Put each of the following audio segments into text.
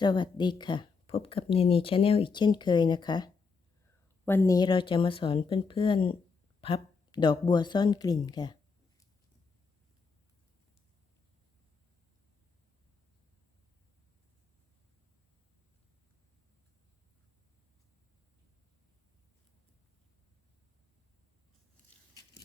สวัสดีค่ะ พบกับเนนีชาแนลอีกเช่นเคยนะคะ วันนี้เราจะมาสอนเพื่อนๆ พับดอกบัวซ่อนกลิ่นค่ะ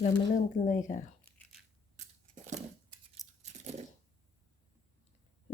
เรามาเริ่มกันเลยค่ะ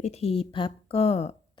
วิธีพับก็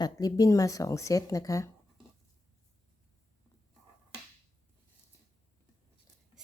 ตัดริบบิ้นมาสองเซตนะคะ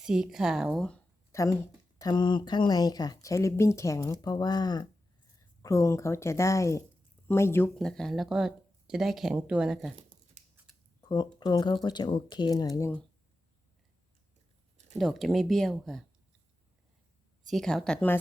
สีขาวทำทำข้างในค่ะ ใช้ริบบิ้นแข็ง เพราะว่าโครงเขาจะได้ไม่ยุบนะคะ แล้วก็จะได้แข็งตัวนะคะ โครงโครงเขาก็จะโอเคหน่อยหนึ่งดอกจะไม่เบี้ยวค่ะ สีขาวตัดมา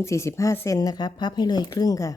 40-45 เซนนะคะ พับให้เลยครึ่งค่ะ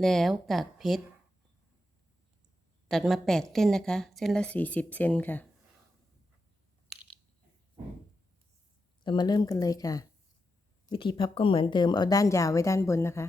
แล้วกากเพชร ตัดมาแปดเส้นนะคะ เส้นละสี่สิบเซนค่ะ เรามาเริ่มกันเลยค่ะ วิธีพับก็เหมือนเดิมเอาด้านยาวไว้ด้านบนนะคะ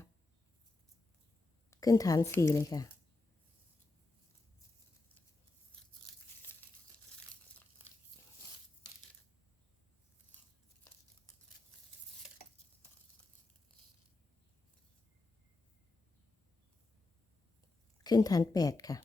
ขึ้นฐานสี่เลยค่ะ ขึ้นฐาน8ค่ะ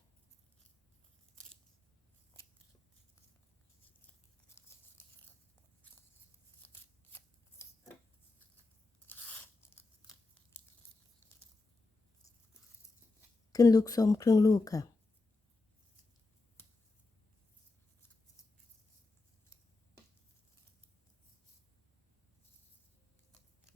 ขึ้นลูกส้มครึ่งลูกค่ะ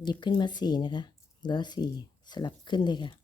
หยิบขึ้นมาสี่นะคะเหลือสี่สลับขึ้นเลยค่ะ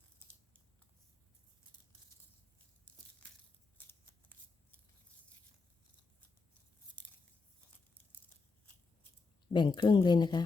บ่งครึ่งเลยนะคะ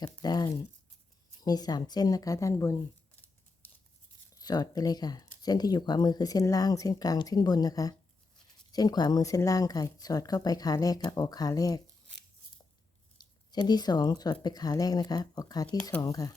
กับด้าน มีสามเส้นนะคะ ด้านบน สอดไปเลยค่ะ เส้นที่อยู่ขวามือคือเส้นล่าง เส้นกลาง เส้นบนนะคะ เส้นขวามือเส้นล่างค่ะ สอดเข้าไปขาแรกค่ะ ออกขาแรก เส้นที่สองสอดไปขาแรกนะคะ ออกขาที่สองค่ะ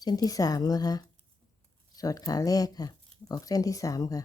เส้นที่สามนะคะ สอดขาแรกค่ะ ออกเส้นที่สามค่ะ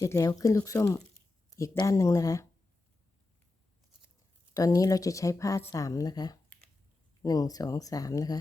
เสร็จแล้วขึ้นลูกส้มอีกด้านหนึ่งนะคะ ตอนนี้เราจะใช้พาดสามนะคะหนึ่งสองสามนะคะ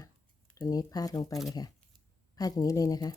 ตัวนี้พาดลงไปเลยค่ะพาดอย่างนี้เลยนะคะ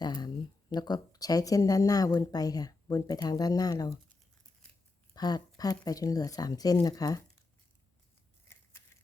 สามแล้วก็ใช้เส้นด้านหน้าวนไปค่ะ วนไปทางด้านหน้าเราพาดพาดไปจนเหลือสามเส้นนะคะ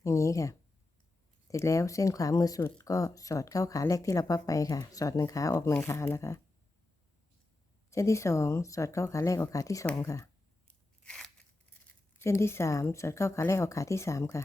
อย่างนี้ค่ะ เสร็จแล้วเส้นขวามือสุดก็สอดเข้าขาแรกที่เราพับไปค่ะ สอดหนึ่งขาออกหนึ่งขานะคะ เส้นที่สองสอดเข้าขาแรกออกขาที่สองค่ะ เส้นที่สามสอดเข้าขาแรกออกขาที่สามค่ะ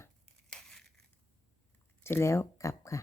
เสร็จแล้วกลับค่ะ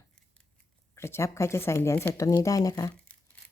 กระชับใครจะใส่เหรียญใส่ตอนนี้ได้นะคะ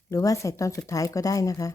หรือว่าใส่ตอนสุดท้ายก็ได้นะคะ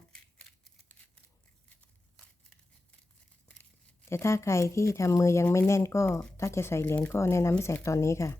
แต่ถ้าใครที่ทำมือยังไม่แน่นก็ ถ้าจะใส่เหรียญก็แนะนำให้ใส่ตอนนี้ค่ะ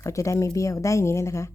เขาจะได้ไม่เบี้ยวได้อย่างนี้เลยนะคะ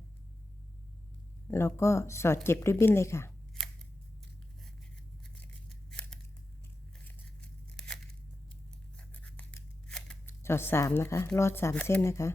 เราก็สอดเจ็บริบบิ้นเลยค่ะ ส อดสามนะคะ รอดสามเส้นนะคะ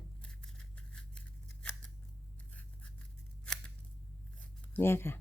เนี่ยค่ะ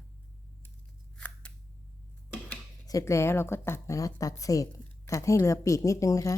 เสร็จแล้วเราก็ตัดนะคะ ตัดเศษ ตัดให้เหลือปีกนิดนึงนะคะ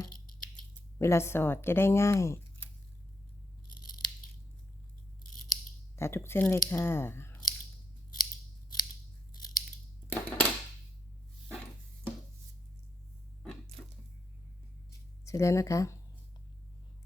เวลาสอดจะได้ง่าย ตัดทุกเส้นเลยค่ะเสร็จแล้วนะคะ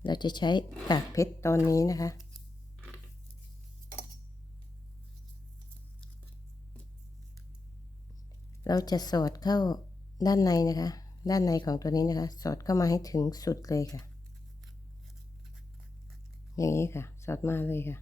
เราจะใช้กากเพชรตอนนี้นะคะ เราจะสอดเข้าด้านในนะคะ ด้านในของตัวนี้นะคะ สอดเข้ามาให้ถึงสุดเลยค่ะ อย่างนี้ค่ะ สอดมาเลยค่ะ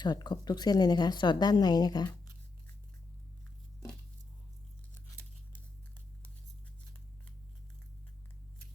สอดครบทุกเส้นเลยนะคะ สอดด้านในนะคะ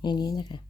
อย่างนี้นะคะ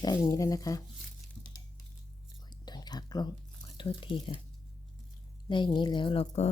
ได้อย่างนี้แล้วนะคะโดนขากล้องขอโทษทีค่ะ ได้อย่างนี้แล้วเราก็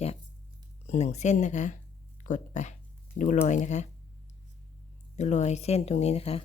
จะหนึ่งเส้นนะคะ กดไป ดูรอยนะคะ ดูรอยเส้นตรงนี้นะคะ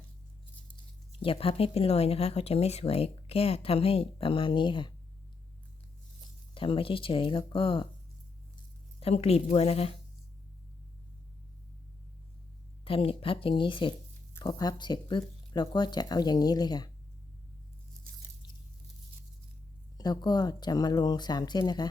อย่าพับให้เป็นรอยนะคะ เขาจะไม่สวยแค่ทำให้ประมาณนี้ค่ะทำไว้เฉยๆแล้วก็ทำกลีบบัวนะคะทำพับอย่างนี้เสร็จ พอพับเสร็จปุ๊บ เราก็จะเอาอย่างนี้เลยค่ะ แล้วก็จะมาลงสามเส้นนะคะ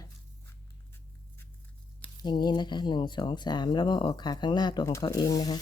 อย่างนี้นะคะหนึ่งสองสามแล้วมาออกขาข้างหน้าตัวของเขาเองนะคะ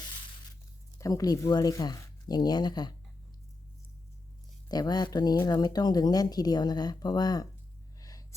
ทำกลีบบัวเลยค่ะ อย่างเงี้นะคะ แต่ว่าตัวนี้เราไม่ต้องดึงแน่นทีเดียวนะคะ เพราะว่า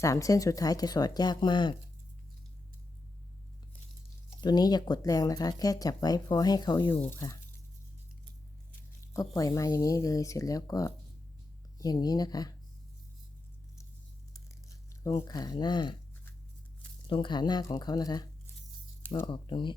สามเส้นสุดท้ายจะสอดยากมาก ตัวนี้อย่ากดแรงนะคะ แค่จับไว้พอให้เขาอยู่ค่ะ ก็ปล่อยมาอย่างนี้เลยเสร็จแล้วก็อย่างนี้นะคะ ลงขาหน้า ลงขาหน้าของเขานะคะ มาออกตรงนี้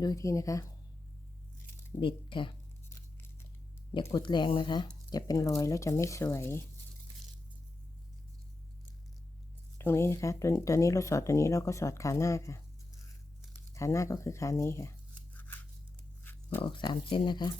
ดูอีกทีนะคะ บิดค่ะ อย่ากดแรงนะคะ จะเป็นรอยแล้วจะไม่สวย ตรงนี้นะคะ ตัวตัวนี้เราสอดตัวนี้เราก็สอดขาหน้าค่ะ ขาหน้าก็คือขานี้ค่ะมาออกสามเส้นนะคะ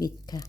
บิดค่ะ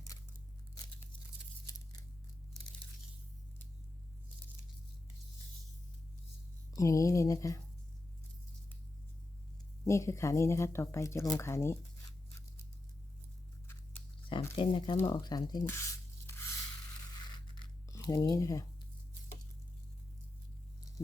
อย่างนี้เลยนะคะ นี่คือขานี้นะคะ ต่อไปจะลงขานี้สามเส้นนะคะ มาออกสามเส้นอย่างนี้นะคะ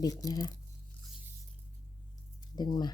บิดนะคะ ดึงมา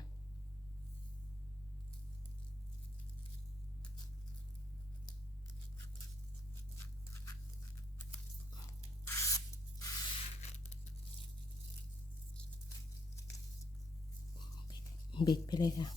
บิดไปเลยค่ะ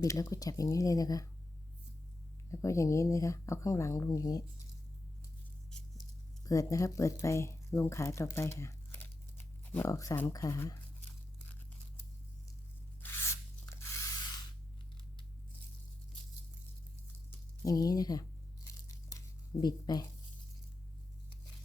บิดแล้วก็จับอย่างนี้เลยนะคะ แล้วก็อย่างนี้นะคะ เอาข้างหลังลงอย่างนี้ เปิดนะคะ เปิดไป ลงขาต่อไปค่ะ มาออกสามขา อย่างนี้นะคะ บิดไป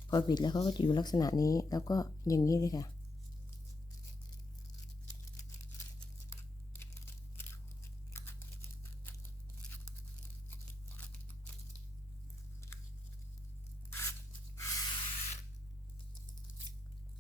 พอบิดแล้วเขาก็จะอยู่ลักษณะนี้ แล้วก็อย่างนี้เลยค่ะ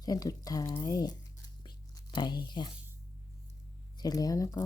เส้นสุดท้ายบิดไปค่ะ เสร็จแล้วแล้ว ก็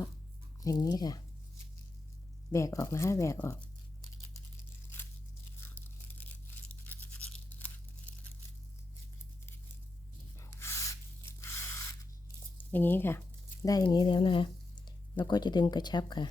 อย่างนี้ค่ะ แบกออกนะคะแบกออกอย่างนี้ค่ะ ได้อย่างนี้แล้วนะคะแล้วก็จะดึงกระชับค่ะ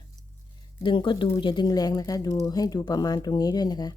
ดึงก็ดูอย่าดึงแรงนะคะ ดูให้ดูประมาณตรงนี้ด้วยนะคะ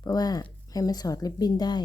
เพราะว่าให้มันสอดริบบิ้นได้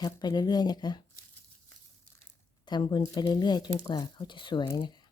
ชับไปเรื่อยๆนะคะทำบนไปเรื่อยๆ จนกว่าเขาจะสวยนะคะ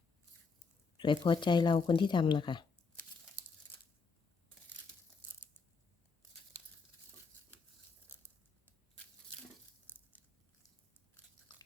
สวยพอใจเราคนที่ทำนะคะ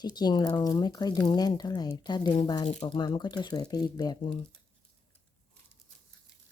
ที่จริงเราไม่ค่อยดึงแน่นเท่าไหร่ ถ้าดึงบานออกมามันก็จะสวยไปอีกแบบหนึ่ง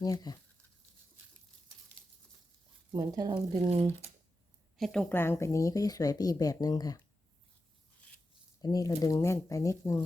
เนี่ยค่ะ เหมือนถ้าเราดึง ให้ตรงกลางแบบนี้ก็จะสวยไปอีกแบบหนึ่งค่ะอันนี้เราดึงแน่นไปนิดนึง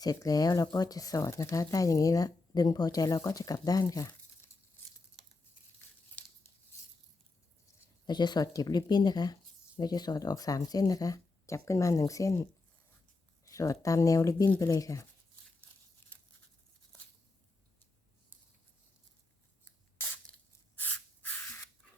เสร็จแล้วเราก็จะสอดนะคะ ได้อย่างนี้แล้ว ดึงพอใจเราก็จะกลับด้านค่ะ เราจะสอดเก็บริบบิ้นนะคะ เราจะสอดออกสามเส้นนะคะ จับขึ้นมาหนึ่งเส้น สอดตามแนวริบบิ้นไปเลยค่ะ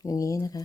อย่างนี้นะคะ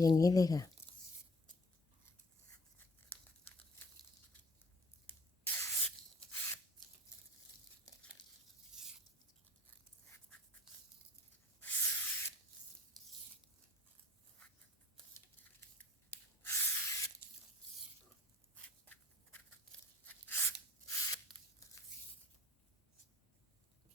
อย่างนี้เลยค่ะ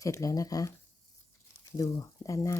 เสร็จแล้วนะคะ ดูด้านหน้า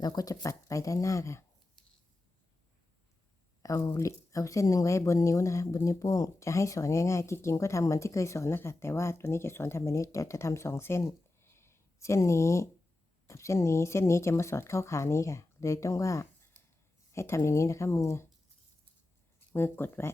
เราก็จะปัดไปด้านหน้าค่ะ เอาเอาเส้นหนึ่งไว้บนนิ้วนะคะ บนนิ้วโป้งจะให้สอนง่ายๆจริงๆก็ทำเหมือนที่เคยสอนนะคะ แต่ว่าตัวนี้จะสอนทำแบบนี้จะจะทำสองเส้น เส้นนี้กับเส้นนี้เส้นนี้จะมาสอดเข้าขานี้ค่ะ เลยต้องว่าให้ทำอย่างนี้นะคะมือ มือกดไว้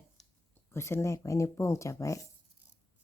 กดเส้นแรกไว้นิ้วโป้งจับไว้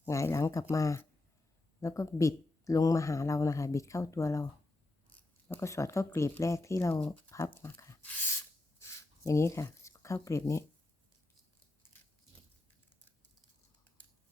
หงายหลังกลับมา แล้วก็บิดลงมาหาเรานะคะ บิดเข้าตัวเรา แล้วก็สอดเข้ากลีบแรกที่เราพับมาค่ะ อย่างนี้ค่ะ เข้ากลีบนี้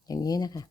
อย่างนี้นะคะ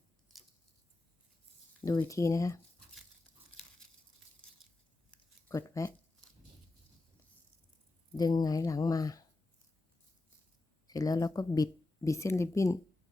ดูอีกทีนะคะ กดไว้ดึงหงหลังมา เสร็จแล้วเราก็บิดบิดเส้นริบบิ้น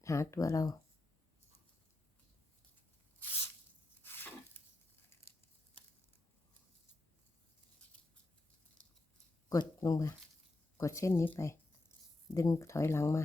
หาตัวเรา กดลงมา กดเส้นนี้ไป ดึงถอยหลังมา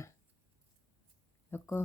แล้วก็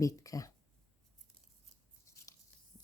บิดค่ะ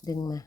ดึงมา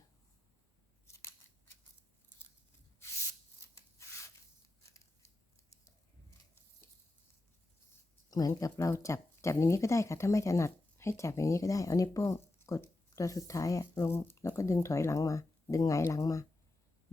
เหมือนกับเราจับจับอย่างนี้ก็ได้ค่ะ ถ้าไม่ถนัดให้จับอย่างนี้ก็ได้ เอานิ้วโป้งกดตัวสุดท้ายอะลงแล้วก็ดึงถอยหลังมา ดึงหงหลังมา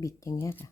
บิดอย่างเงี้ยค่ะ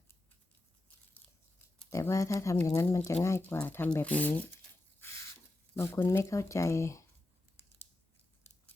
แต่ว่าถ้าทำอย่างนั้นมันจะง่ายกว่าทำแบบนี้ บางคนไม่เข้าใจ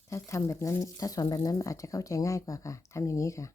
ถ้าทำแบบนั้น ถ้าสอนแบบนั้นอาจจะเข้าใจง่ายกว่าค่ะทำอย่างนี้ค่ะ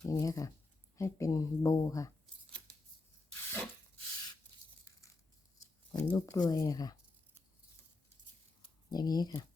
อย่างนี้ค่ะ ให้เป็นโบค่ะเหมือนรูปกลวยนะคะอย่างนี้ค่ะ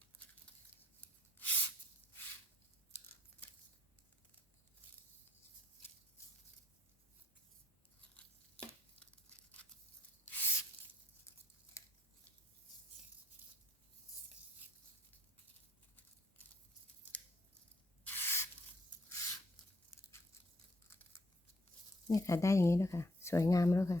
นี่ค่ะได้อย่างนี้แล้วค่ะ สวยงามแล้วค่ะ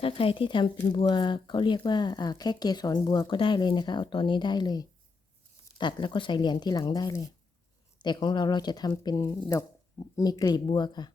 ถ้าใครที่ทำเป็นบัวเขาเรียกว่าแค่เกสรบัวก็ได้เลยนะคะ เอาตอนนี้ได้เลย ตัดแล้วก็ใส่เหรียญที่หลังได้เลย แต่ของเราเราจะทำเป็นดอกมีกลีบบัวค่ะ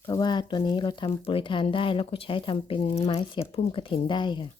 เพราะว่าตัวนี้เราทำโปรยทานได้แล้วก็ใช้ทำเป็นไม้เสียบพุ่มกระถินได้ค่ะ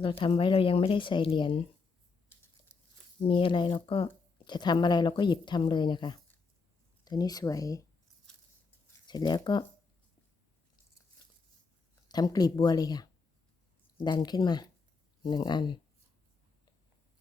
เราทำไว้เรายังไม่ได้ใส่เหรียญมีอะไรเราก็จะทำอะไรเราก็หยิบทำเลยนะคะ ตัวนี้สวย เสร็จแล้วก็ทำกลีบบัวเลยค่ะ ดันขึ้นมาหนึ่งอัน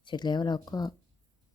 เสร็จแล้วเราก็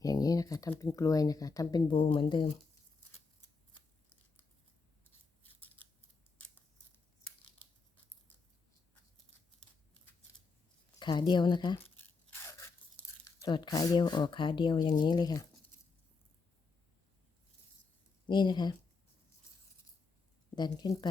อย่างนี้นะคะทำเป็นกลวยนะคะทำเป็นโบเหมือนเดิม ขาเดียวนะคะ สอดขาเดียวออกขาเดียวอย่างนี้เลยค่ะ นี่นะคะ ดันขึ้นไป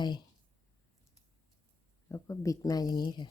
แล้วก็บิดมาอย่างนี้ค่ะ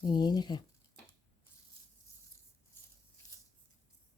อย่างนี้นะคะ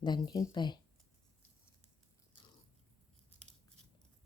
ดันขึ้นไป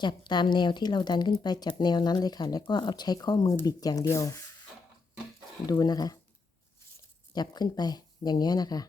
จับตามแนวที่เราดันขึ้นไปจับแนวนั้นเลยค่ะ แล้วก็เอาใช้ข้อมือบิดอย่างเดียว ดูนะคะ จับขึ้นไปอย่างเงี้ยนะคะ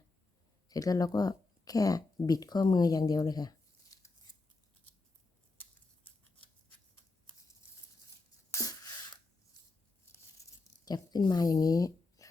เสร็จแล้วเราก็แค่บิดข้อมืออย่างเดียวเลยค่ะ จับขึ้นมาอย่างนี้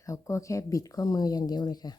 เราเราก็แค่บิดข้อมืออย่างเดียวเลยค่ะ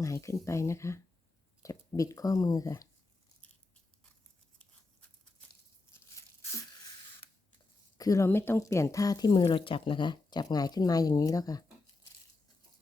หงายขึ้นไปนะคะ จะบิดข้อมือค่ะ คือเราไม่ต้องเปลี่ยนท่าที่มือเราจับนะคะ จับหงายขึ้นมาอย่างนี้แล้วค่ะ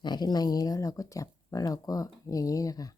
หงายขึ้นมาอย่างนี้แล้วเราก็จับแล้วเราก็อย่างนี้นะคะ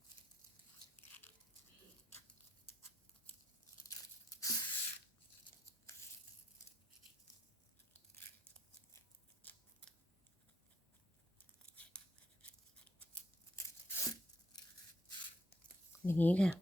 อย่างนี้ค่ะ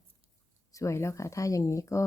สวยแล้วค่ะ ถ้าอย่างนี้ก็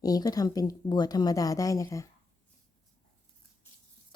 อย่างนี้ก็ทำเป็นบัวธรรมดาได้นะคะ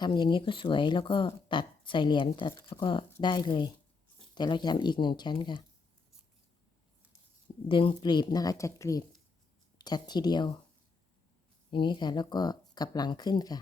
ทำอย่างนี้ก็สวยแล้วก็ตัดใส่เหรียญตัดแล้วก็ได้เลย แต่เราจะทำอีกหนึ่งชั้นค่ะ ดึงกลีบนะคะจัดกลีบจัดทีเดียว อย่างนี้ค่ะ แล้วก็กลับหลังขึ้นค่ะ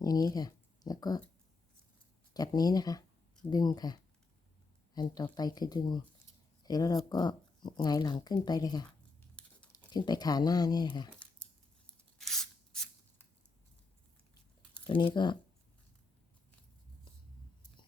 อย่างนี้ค่ะ แล้วก็จับนี้นะคะ ดึงค่ะ อันต่อไปคือดึง เสร็จแล้วเราก็หงายหลังขึ้นไปเลยค่ะ ขึ้นไปขาหน้าเนี่ยค่ะ ตัวนี้ก็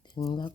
ดึงแล้ว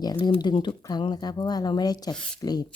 อย่าลืมดึงทุกครั้งนะคะ เพราะว่าเราไม่ได้จัดกลีบ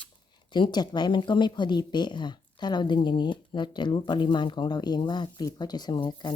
ถึงจัดไว้มันก็ไม่พอดีเป๊ะค่ะ ถ้าเราดึงอย่างนี้ เราจะรู้ปริมาณของเราเองว่ากลีบเขาจะเสมอกัน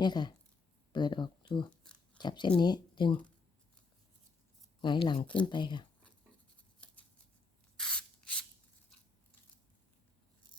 เนี่ยค่ะ เปิดออกดู จับเส้นนี้ดึงหงายหลังขึ้นไปค่ะ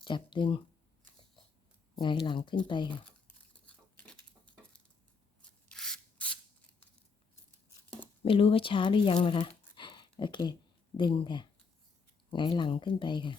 จับดึงหงายหลังขึ้นไปค่ะ ไม่รู้ว่าช้าหรือยังนะคะ โอเค ดึงค่ะหงายหลังขึ้นไปค่ะ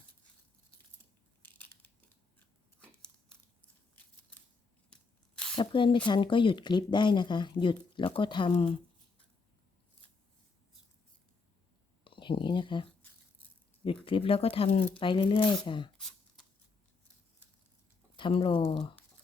ถ้า เพื่อนไม่ทันก็หยุดคลิปได้นะคะ หยุดแล้วก็ทำอย่างนี้นะคะ หยุดคลิปแล้วก็ทำไปเรื่อยๆค่ะทำโล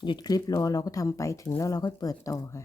หยุดคลิปโลเราก็ทำไปถึงแล้วเราก็เปิดต่อค่ะ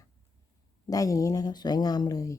ได้อย่างนี้นะคะสวยงามเลย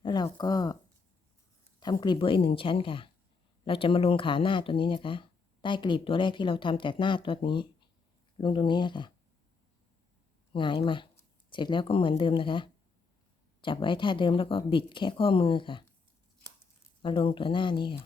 แล้วเราก็ทำกลีบบัวอีกหนึ่งชั้นค่ะ เราจะมาลงขาหน้าตัวนี้นะคะ ใต้กลีบตัวแรกที่เราทำแต่หน้าตัวนี้ ลงตรงนี้นะคะ หงายมา เสร็จแล้วก็เหมือนเดิมนะคะ จับไว้ท่าเดิมแล้วก็บิดแค่ข้อมือค่ะ มาลงตัวหน้านี้ค่ะ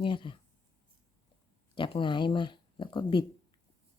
เนี่ยค่ะ จับหงายมา แล้วก็บิด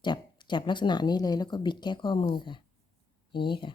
จับจับลักษณะนี้เลยแล้วก็บิดแค่ข้อมือค่ะ อย่างนี้ค่ะ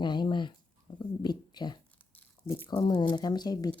หงายมาแล้วก็บิดค่ะ บิดข้อมือนะคะ ไม่ใช่บิด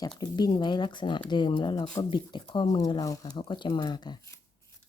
จับริบบิ้นไว้ลักษณะเดิมแล้วเราก็บิดแต่ข้อมือเราค่ะเขาก็จะมาค่ะ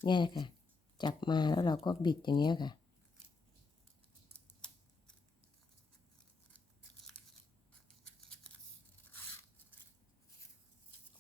เนี่ยค่ะ จับมาแล้วเราก็บิดอย่างเงี้ยค่ะ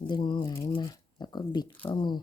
ดึงหงายมา แล้วก็บิดข้อมือ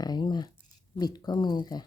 หายมา บิดข้อมือค่ะ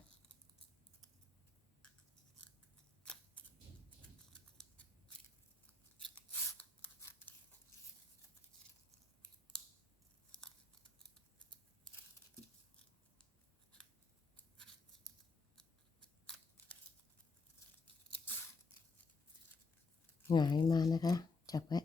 หงายมานะคะ จับไว้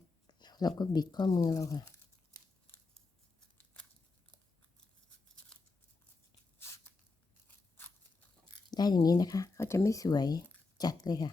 แล้วก็บิดข้อมือเราค่ะ อย่างนี้นะคะ เขาจะไม่สวยจัดเลยค่ะ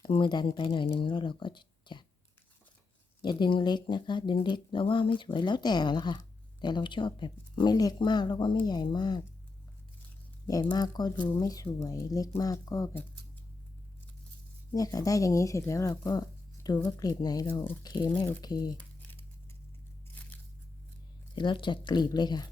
เอามือดันไปหน่อยหนึ่งแล้วเราก็จัด อย่าดึงเล็กนะคะ ดึงเล็กเราว่าไม่สวยแล้วแต่ละค่ะ แต่เราชอบแบบไม่เล็กมากแล้วก็ไม่ใหญ่มาก ใหญ่มากก็ดูไม่สวย เล็กมากก็แบบ เนี่ยค่ะได้อย่างนี้เสร็จแล้วเราก็ดูว่ากลีบไหนเราโอเคไม่โอเค เสร็จแล้วจัดกลีบเลยค่ะ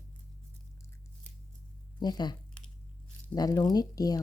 เนี่ยค่ะ ดันลงนิดเดียว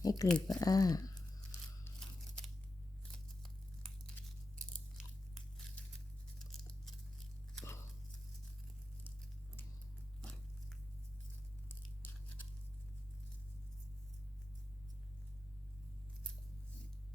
ให้กรีบอ้า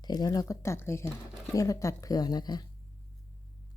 เสร็จแล้วเราก็ตัดเลยค่ะนี่เราตัดเผื่อนะคะ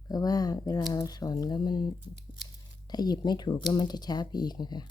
เพราะว่าเวลาเราสอนแล้วมัน ถ้าหยิบไม่ถูกแล้วมันจะช้าไปอีกนะคะ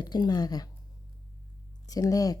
ปิดขึ้นมาค่ะ เส้นแรก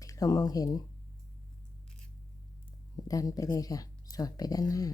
ที่เรามองเห็น ดันไปเลยค่ะ สอดไปด้านหน้า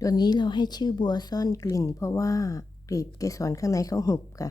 ตัวนี้เราให้ชื่อบัวซ่อนกลิ่น เพราะว่ากลีบเกสรข้างในเขาหุบค่ะ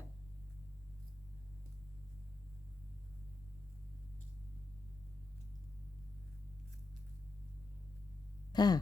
ค่ะ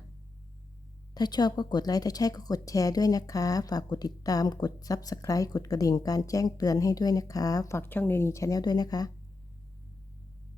ถ้าชอบก็กดไลค์ ถ้าใช่ก็กดแชร์ด้วยนะคะ ฝากกดติดตาม กด Subscribe กดกระดิ่งการแจ้งเตือนให้ด้วยนะคะ ฝากช่องเนนีชาแนลด้วยนะคะ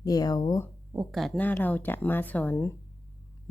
เดี๋ยวโอกาสหน้าเราจะมาสอน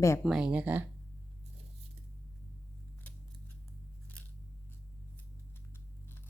แบบใหม่นะคะ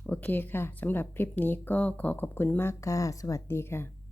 โอเคค่ะ สำหรับคลิปนี้ก็ขอขอบคุณมากค่ะ สวัสดีค่ะ